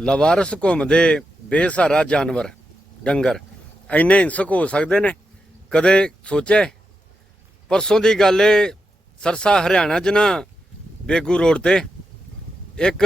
ਲਵਾਰਸ ਘੁੰਮਦੇ ਬੇਸਹਾਰਾ ਜਾਨਵਰ, ਡੰਗਰ। ਇੰਨੇ ਹਿੰਸਕ ਹੋ ਸਕਦੇ ਨੇ? ਕਦੇ ਸੋਚਿਆ ਪਰਸੋਂ ਦੀ ਗੱਲ ਏ, ਸਰਸਾ ਹਰਿਆਣਾ 'ਚ ਨਾ, ਬੇਗੂ ਰੋਡ ਤੇ। ਇੱਕ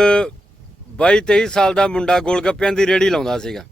22 23 ਸਾਲ ਦਾ ਮੁੰਡਾ ਗੋਲਗੱਪਿਆਂ ਦੀ ਰੇੜੀ ਲਾਉਂਦਾ ਸੀਗਾ।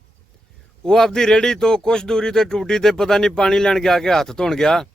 ਉਹ ਆਪਦੀ ਰੇੜੀ ਤੋਂ ਕੁਝ ਦੂਰੀ ਤੇ ਟੂਟੀ ਤੇ ਪਤਾ ਨਹੀਂ ਪਾਣੀ ਲੈਣ ਗਿਆ ਕਿ ਹੱਥ ਧੋਣ ਗਿਆ।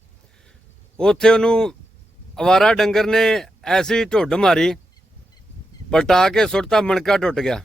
ਉੱਥੇ ਉਹਨੂੰ ਅਵਾਰਾ ਡੰਗਰ ਨੇ ਐਸੀ ਢੁੱਡ ਮਾਰੀ, ਪਲਟਾ ਕੇ ਸੁੱਟਤਾ, ਮਣਕਾ ਟੁੱਟ ਗਿਆ।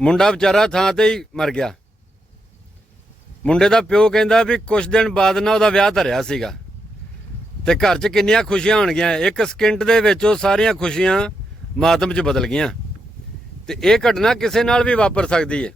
ਮੁੰਡਾ ਵਿਚਾਰਾ ਥਾਂ ਤੇ ਹੀ ਮਰ ਗਿਆ। ਮੁੰਡੇ ਦਾ ਪਿਓ ਕਹਿੰਦਾ ਵੀ ਕੁਝ ਦਿਨ ਬਾਅਦ ਨਾ ਉਹਦਾ ਵਿਆਹ ਧਰਿਆ ਸੀਗਾ। ਤੇ ਘਰ 'ਚ ਕਿੰਨੀਆਂ ਖੁਸ਼ੀਆਂ ਹੋਣਗੀਆਂ। ਇੱਕ ਸਕਿੰਟ ਦੇ ਵਿੱਚ ਉਹ ਸਾਰੀਆਂ ਖੁਸ਼ੀਆਂ ਮਾਤਮ 'ਚ ਬਦਲ ਗਈਆਂ। ਤੇ ਇਹ ਘਟਨਾ ਕਿਸੇ ਨਾਲ ਵੀ ਵਾਪਰ ਸਕਦੀ ਹੈ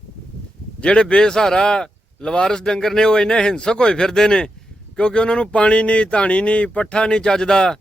ਜਿਹੜੇ ਬੇਸਹਾਰਾ ਲਵਾਰਸ ਡੰਗਰ ਨੇ, ਉਹ ਇੰਨੇ ਹਿੰਸਕ ਹੋਏ ਫਿਰਦੇ ਨੇ, ਕਿਉਂਕਿ ਉਹਨਾਂ ਨੂੰ ਪਾਣੀ ਨਹੀਂ ਧਾਣੀ ਨਹੀਂ ਪੱਠਾ ਨਹੀਂ ਚੱਜਦਾ।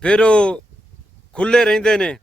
ਫਿਰ ਉਹ ਖੁੱਲੇ ਰਹਿੰਦੇ ਨੇ।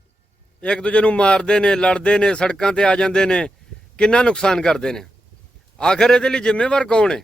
ਇੱਕ ਦੂਜੇ ਨੂੰ ਮਾਰਦੇ ਨੇ, ਲੜਦੇ ਨੇ, ਸੜਕਾਂ ਤੇ ਆ ਜਾਂਦੇ ਨੇ, ਕਿੰਨਾ ਨੁਕਸਾਨ ਕਰਦੇ ਨੇ? ਆਖਰ ਇਹਦੇ ਲਈ ਜ਼ਿੰਮੇਵਾਰ ਕੌਣ ਹੈ?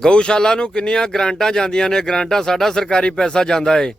ਗਊਸ਼ਾਲਾ ਨੂੰ ਕਿੰਨੀਆਂ ਗ੍ਰਾਂਟਾਂ ਜਾਂਦੀਆਂ ਨੇ, ਗ੍ਰਾਂਟਾਂ ਸਾਡਾ ਸਰਕਾਰੀ ਪੈਸਾ ਜਾਂਦਾ ਏ।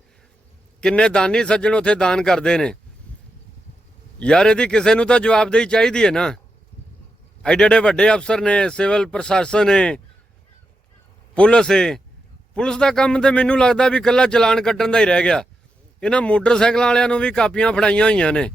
ਕਿੰਨੇ ਦਾਨੀ ਸੱਜਣ ਉੱਥੇ ਦਾਨ ਕਰਦੇ ਨੇ। ਯਾਰ ਇਹਦੀ ਕਿਸੇ ਨੂੰ ਤਾਂ ਜਵਾਬਦੇਹੀ ਚਾਹੀਦੀ ਹੈ ਨਾ। ਐਡੇ ਐਡੇ ਵੱਡੇ ਅਫਸਰ ਨੇ, ਸਿਵਲ ਪ੍ਰਸ਼ਾਸਨ ਹੈ ਪੁਲਿਸ ਏ। ਪੁਲਿਸ ਦਾ ਕੰਮ ਤੇ ਮੈਨੂੰ ਲੱਗਦਾ ਵੀ ਇਕੱਲਾ ਚਲਾਨ ਕੱਟਣ ਦਾ ਹੀ ਰਹਿ ਗਿਆ। ਇਹਨਾਂ ਮੋਟਰਸਾਈਕਲਾਂ ਵਾਲਿਆਂ ਨੂੰ ਵੀ ਕਾਪੀਆਂ ਫੜਾਈਆਂ ਹੋਈਆਂ ਨੇ।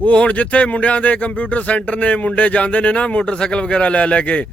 ਉਹ ਹੁਣ ਜਿੱਥੇ ਮੁੰਡਿਆਂ ਦੇ ਕੰਪਿਊਟਰ ਸੈਂਟਰ ਨੇ ਮੁੰਡੇ ਜਾਂਦੇ ਨੇ ਨਾ ਮੋਟਰਸਾਈਕਲ ਵਗੈਰਾ ਲੈ ਲੈ ਕੇ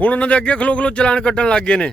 ਹੁਣ ਉਹਨਾਂ ਦੇ ਅੱਗੇ ਖਲੋ ਖਲੋ ਚਲਾਨ ਕੱਟਣ ਲੱਗ ਗਏ ਨੇ।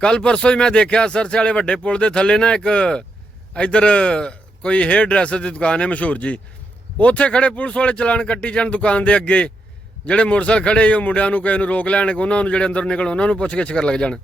ਕੱਲ ਪਰਸੋਂ ਹੀ ਮੈਂ ਦੇਖਿਆ ਸਰਸੇ ਵਾਲੇ ਵੱਡੇ ਪੁਲ ਦੇ ਥੱਲੇ ਨਾ ਇੱਕ ਇੱਧਰ ਕੋਈ ਹੇਅਰ ਡਰੈਸਰ ਦੀ ਦੁਕਾਨ ਹੈ ਮਸ਼ਹੂਰ ਜੀ। ਉੱਥੇ ਖੜੇ ਪੁਲਿਸ ਵਾਲੇ ਚਲਾਨ ਕੱਟੀ ਜਾਣ ਦੁਕਾਨ ਦੇ ਅੱਗੇ। ਜਿਹੜੇ ਮੋਟਰਸਾਈਕਲ ਖੜੇ ਸੀ, ਉਹ ਮੁੰਡਿਆਂ ਨੂੰ ਕਿਸੇ ਨੂੰ ਰੋਕ ਲੈਣ ਉਹਨਾਂ ਨੂੰ ਜਿਹੜੇ ਅੰਦਰ ਨਿਕਲ ਉਹਨਾਂ ਨੂੰ ਪੁੱਛ ਗਿੱਛ ਕਰ ਲੱਗ ਜਾਣ।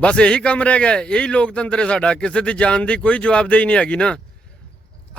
ਬਸ ਇਹੀ ਕੰਮ ਰਹਿ ਗਿਆ, ਇਹੀ ਲੋਕਤੰਤਰ ਹੈ ਸਾਡਾ, ਕਿਸੇ ਦੀ ਜਾਨ ਦੀ ਕੋਈ ਜਵਾਬਦੇਹੀ ਨਹੀਂ ਹੈਗੀ ਨਾ।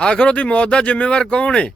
ਆਖਰ ਉਹਦੀ ਮੌਤ ਦਾ ਜ਼ਿੰਮੇਵਾਰ ਕੌਣ ਹੈ?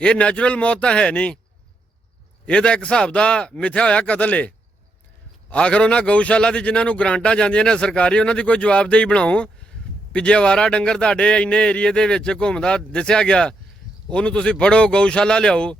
ਇਹ ਨੈਚੁਰਲ ਮੌਤ ਤਾਂ ਹੈ ਨਹੀਂ। ਇਹ ਤਾਂ ਇੱਕ ਹਿਸਾਬ ਦਾ ਮਿਥਿਆ ਹੋਇਆ ਕਤਲ ਹੈ। ਆਖਰ ਉਹਨਾਂ ਗਊਸ਼ਾਲਾ ਦੀ ਜਿਨ੍ਹਾਂ ਨੂੰ ਗ੍ਰਾਂਟਾਂ ਜਾਂਦੀਆਂ ਨੇ ਸਰਕਾਰੀ, ਉਹਨਾਂ ਦੀ ਕੋਈ ਜਵਾਬਦੇਹੀ ਬਣਾਓ। ਵੀ ਜੇ ਅਵਾਰਾ ਡੰਗਰ ਤੁਹਾਡੇ ਇੰਨੇ ਏਰੀਏ ਦੇ ਵਿੱਚ ਘੁੰਮਦਾ, ਦਿਸਿਆ ਗਿਆ, ਉਹਨੂੰ ਤੁਸੀਂ ਫੜੋ, ਗਊਸ਼ਾਲਾ ਲਿਆਓ।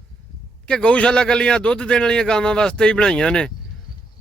ਕਿ ਗਊਸ਼ਾਲਾ ਕੱਲੀਆਂ ਦੁੱਧ ਦੇਣ ਵਾਲੀਆਂ ਗਾਵਾਂ ਵਾਸਤੇ ਹੀ ਬਣਾਈਆਂ ਨੇ।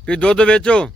ਵੀ ਦੁੱਧ ਵੇਚੋ।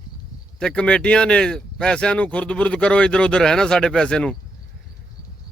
ਤੇ ਕਮੇਟੀਆਂ ਨੇ ਪੈਸਿਆਂ ਨੂੰ ਖੁਰਦ-ਬੁਰਦ ਕਰੋ ਇਧਰ ਉਧਰ ਹੈ ਨਾ ਸਾਡੇ ਪੈਸੇ ਨੂੰ।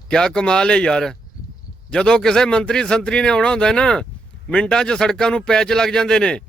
ਕਿਆ ਕਮਾਲ ਹੈ ਯਾਰ। ਜਦੋਂ ਕਿਸੇ ਮੰਤਰੀ ਸੰਤਰੀ ਨੇ ਆਉਣਾ ਹੁੰਦਾ ਨਾ, ਮਿੰਟਾਂ 'ਚ ਸੜਕਾਂ ਨੂੰ ਪੈਚ ਲੱਗ ਜਾਂਦੇ ਨੇ।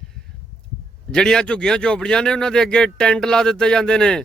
ਜਿਹੜੀਆਂ ਝੁੱਗੀਆਂ ਝੋਪੜੀਆਂ ਨੇ, ਉਹਨਾਂ ਦੇ ਅੱਗੇ ਟੈਂਟ ਲਾ ਦਿੱਤੇ ਜਾਂਦੇ ਨੇ,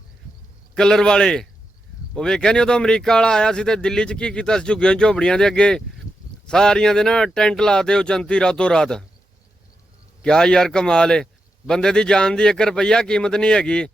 ਕਲਰ ਵਾਲੇ। ਉਹ ਵੇਖਿਆ ਨਹੀਂ ਉਦੋਂ ਅਮਰੀਕਾ ਵਾਲਾ ਆਇਆ ਸੀ ਤੇ ਦਿੱਲੀ 'ਚ ਕੀ ਕੀਤਾ ਸੀ? ਝੁੱਗੀਆਂ ਝੋਪੜੀਆਂ ਦੇ ਅੱਗੇ ਸਾਰੀਆਂ ਦੇ ਨਾ ਟੈਂਟ ਲਾਤੇ ਉਹ ਚੰਤੀ ਰਾਤੋਂ ਰਾਤ। ਕਿਆ ਯਾਰ ਕਮਾਲ ਏ ਬੰਦੇ ਦੀ ਜਾਨ ਦੀ 1 ਰੁਪਈਆ ਕੀਮਤ ਨਹੀਂ ਹੈਗੀ।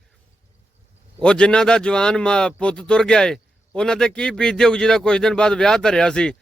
ਉਹ ਜਿਨ੍ਹਾਂ ਦਾ ਜਵਾਨ ਮਾਂ- ਪੁੱਤ ਤੁਰ ਗਿਆ ਏ, ਉਹਨਾਂ ਤੇ ਕੀ ਬੀਤਦੀ ਹੋਊ ਜਿਹਦਾ ਕੁਝ ਦਿਨ ਬਾਅਦ ਵਿਆਹ ਧਰਿਆ ਸੀ।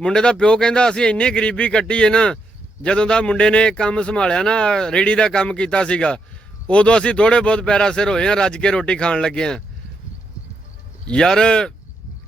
ਮੁੰਡੇ ਦਾ ਪਿਓ ਕਹਿੰਦਾ, ਅਸੀਂ ਇੰਨੀ ਗਰੀਬੀ ਕੱਟੀ ਏ ਨਾ, ਜਦੋਂ ਦਾ ਮੁੰਡੇ ਨੇ ਕੰਮ ਸੰਭਾਲਿਆ ਨਾ, ਰੇੜੀ ਦਾ ਕੰਮ ਕੀਤਾ ਸੀਗਾ, ਉਦੋਂ ਅਸੀਂ ਥੋੜੇ ਬਹੁਤ ਪੈਰਾ ਸਿਰ ਹੋਏ ਆ, ਰੱਜ ਕੇ ਰੋਟੀ ਖਾਣ ਲੱਗੇ ਆ। ਯਾਰ,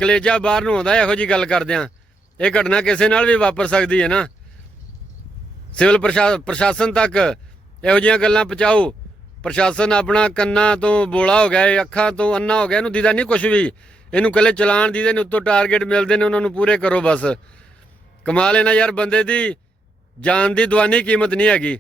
ਕਲੇਜਾ ਬਾਹਰ ਨੂੰ ਆਉਂਦਾ, ਇਹੋ ਜੀ ਗੱਲ ਕਰਦੇ ਆ। ਇਹ ਘਟਨਾ ਕਿਸੇ ਨਾਲ ਵੀ ਵਾਪਰ ਸਕਦੀ ਹੈ ਨਾ। ਸਿਵਲ ਪ੍ਰਸ਼ਾ- ਪ੍ਰਸ਼ਾਸਨ ਤੱਕ ਇਹੋ ਜਿਹੀਆਂ ਗੱਲਾਂ ਪਹੁੰਚਾਓ। ਪ੍ਰਸ਼ਾਸਨ ਆਪਣਾ ਕੰਨਾਂ ਤੋਂ ਬੋਲਾ ਹੋ ਗਿਆ, ਇਹ ਅੱਖਾਂ ਤੋਂ ਅੰਨਾ ਹੋ ਗਿਆ, ਇਹਨੂੰ ਦੀਦਾ ਨਹੀਂ ਕੁਝ ਵੀ। ਇਹਨੂੰ ਕੱਲੇ ਚਲਾਨ ਦੀਦੇ ਨੇ, ਉੱਤੋਂ ਟਾਰਗੇਟ ਮਿਲਦੇ ਨੇ, ਉਹਨਾਂ ਨੂੰ ਪੂਰੇ ਕਰੋ ਬਸ। ਕਮਾਲ ਹੈ ਨਾ ਯਾਰ ਬੰਦੇ ਦੀ, ਜਾਨ ਦੀ ਦਵਾਨੀ ਕੀਮਤ ਨਹੀਂ ਹੈਗੀ।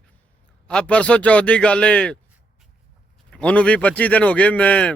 ਆ ਪਰਸੋਂ ਚੌਥ ਦੀ ਗੱਲ ਏ, ਉਹਨੂੰ ਵੀ 25 ਦਿਨ ਹੋ ਗਏ, ਮੈਂ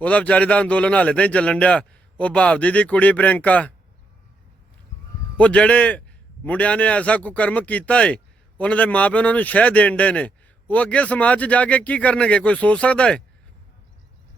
ਉਹਦਾ ਵਿਚਾਰੇ ਦਾ ਅੰਦੋਲਨ ਹਾਲੇ ਤਾਂ ਹੀ ਚੱਲਣ ਡਿਆ। ਉਹ ਭਾਵਦੀ ਦੀ ਕੁੜੀ ਪ੍ਰਿਯੰਕਾ ਉਹ ਜਿਹੜੇ ਮੁੰਡਿਆਂ ਨੇ ਐਸਾ ਕੋਈ ਕਰਮ ਕੀਤਾ ਏ, ਉਹਨਾਂ ਦੇ ਮਾਪੇ ਉਹਨਾਂ ਨੂੰ ਸ਼ਹਿ ਦੇਣ ਦੇ ਨੇ। ਉਹ ਅੱਗੇ ਸਮਾਜ 'ਚ ਜਾ ਕੇ ਕੀ ਕਰਨਗੇ? ਕੋਈ ਸੋਚ ਸਕਦਾ ਹੈ?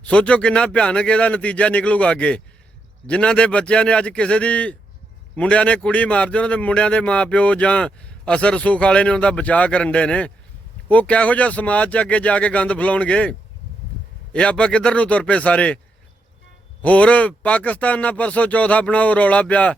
ਸੋਚੋ ਕਿੰਨਾ ਭਿਆਨਕ ਇਹਦਾ ਨਤੀਜਾ ਨਿਕਲੂਗਾ ਅੱਗੇ। ਜਿਨ੍ਹਾਂ ਦੇ ਬੱਚਿਆਂ ਨੇ ਅੱਜ ਕਿਸੇ ਦੀ ਮੁੰਡਿਆਂ ਨੇ ਕੁੜੀ ਮਾਰਦੇ ਉਹਨਾਂ ਦੇ ਮੁੰਡਿਆਂ ਦੇ ਮਾਪਿਓ ਜਾਂ ਅਸਰ ਸੁਖ ਵਾਲੇ ਨੇ ਉਹਨਾਂ ਦਾ ਬਚਾਅ ਕਰਨ ਦੇ ਨੇ। ਉਹ ਕਿਹੋ ਜਿਹਾ ਸਮਾਜ 'ਚ ਅੱਗੇ ਜਾ ਕੇ ਗੰਦ ਫਲਾਉਣਗੇ? ਇਹ ਆਪਾਂ ਕਿੱਧਰ ਨੂੰ ਤੁਰ ਪਏ ਸਾਰੇ? ਹੋਰ ਪਾਕਿਸਤਾਨ ਨਾਲ ਪਰਸੋਂ ਚੌਥਾ ਆਪਣਾ ਉਹ ਰੌਲਾ ਪਿਆ।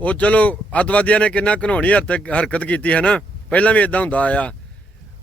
ਉਹ ਚਲੋ ਅਤਵਾਦੀਆਂ ਨੇ ਕਿੰਨਾ ਘਨੌਣੀ ਹਰਤ- ਹਰਕਤ ਕੀਤੀ ਹੈ ਨਾ? ਪਹਿਲਾਂ ਵੀ ਇਦਾਂ ਹੁੰਦਾ ਆਇਆ।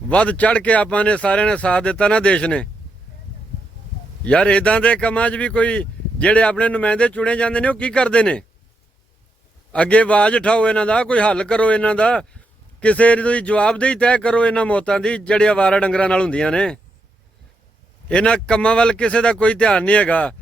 ਵੱਧ ਚੜ ਕੇ ਆਪਾਂ ਨੇ ਸਾਰਿਆਂ ਨੇ ਸਾਥ ਦਿੱਤਾ ਨਾ ਦੇਸ਼ ਨੇ। ਯਾਰ ਇਦਾਂ ਦੇ ਕੰਮਾਂ 'ਚ ਵੀ ਕੋਈ ਜਿਹੜੇ ਆਪਣੇ ਨੁਮਾਇੰਦੇ ਚੁਣੇ ਜਾਂਦੇ ਨੇ, ਉਹ ਕੀ ਕਰਦੇ ਨੇ? ਅੱਗੇ ਆਵਾਜ਼ ਉਠਾਓ ਇਹਨਾਂ ਦਾ, ਕੋਈ ਹੱਲ ਕਰੋ ਇਹਨਾਂ ਦਾ। ਕਿਸੇ ਦੀ ਜਵਾਬਦੇਹੀ ਤੈਅ ਕਰੋ ਇਹਨਾਂ ਮੌਤਾਂ ਦੀ, ਜਿਹੜੇ ਆਵਾਰਾ ਡੰਗਰਾਂ ਨਾਲ ਹੁੰਦੀਆਂ ਨੇ। ਇਹਨਾਂ ਕੰਮਾਂ ਵੱਲ ਕਿਸੇ ਦਾ ਕੋਈ ਧਿਆਨ ਨਹੀਂ ਹੈਗਾ।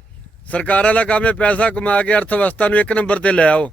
ਸਰਕਾਰਾਂ ਦਾ ਕੰਮ ਹੈ ਪੈਸਾ ਕਮਾ ਕੇ ਅਰਥ ਵਿਵਸਥਾ ਨੂੰ ਇੱਕ ਨੰਬਰ ਤੇ ਲੈ ਆਓ।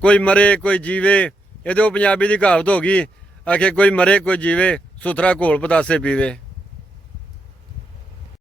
ਕੋਈ ਮਰੇ, ਕੋਈ ਜੀਵੇ, ਇਹਦੇ ਉਹ ਪੰਜਾਬੀ ਦੀ ਕਹਾਵਤ ਹੋ ਗਈ ਆਖੇ ਕੋਈ ਮਰੇ ਕੋਈ ਜੀਵੇ ਸੁਥਰਾ ਘੋਲ ਪਤਾਸੇ ਪੀਵੇ।